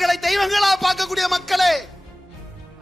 அவர்களை தெய்வங்களா பார்க்கக்கூடிய மக்களே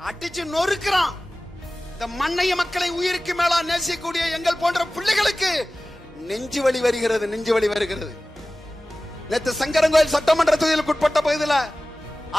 அடிச்சு நொறுக்கிறான். இந்த மண்ணைய மக்களை உயிருக்கு மேலா நேசிக்கக்கூடிய எங்கள் போன்ற பிள்ளைகளுக்கு நெஞ்சு வலி வருகிறது நெஞ்சு வலி வருகிறது. நேத்து சங்கரங்கோயில் சட்டமன்ற தொகுதிகளுக்கு உட்பட்ட பகுதியில்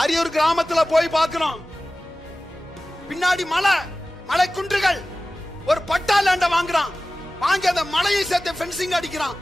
அரியூர் கிராமத்துல போய் பார்க்கிறோம். பின்னாடி மலை மலை குன்றுகள். ஒரு பட்டா லேண்ட வாங்குறான். வாங்கி அந்த மலையை சேர்த்து ஃபென்சிங் அடிக்கிறான்.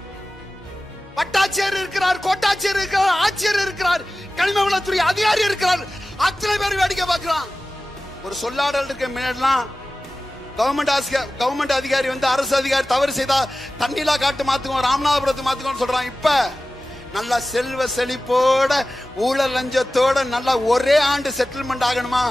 பட்டாட்சியர் இருக்கிறார் கோட்டாட்சியர் இருக்கிறார் ஆட்சியர் இருக்கிறார். கனிம வளத்துறை அதிகாரி இருக்கிறார். அத்தனை பேர் வேடிக்கை பார்க்கிறான். ஒரு சொல்லாடல் இருக்க முன்னாடிலாம் கவர்மெண்ட் ஆசிரியர் கவர்மெண்ட் அதிகாரி வந்து அரசு அதிகாரி தவறு செய்தா தண்ணிலா காட்டு மாத்துக்கோ ராமநாதபுரத்து மாத்துக்குவோம்னு சொல்றான். இப்ப நல்லா செல்வ செழிப்போட ஊழல் லஞ்சத்தோட நல்லா ஒரே ஆண்டு செட்டில்மெண்ட் ஆகணுமா?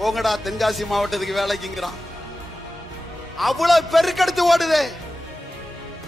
போங்கடா தென்காசி மாவட்டத்துக்கு வேலைக்குங்கிறான். அவ்வளவு பெருக்கெடுத்து ஓடுது.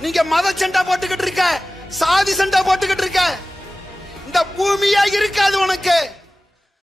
நீங்க மத சண்டை போட்டுக்கிட்டு இருக்க சாதி சண்டை போட்டுக்கிட்டு இருக்க. பூமியா இருக்காது உனக்கு.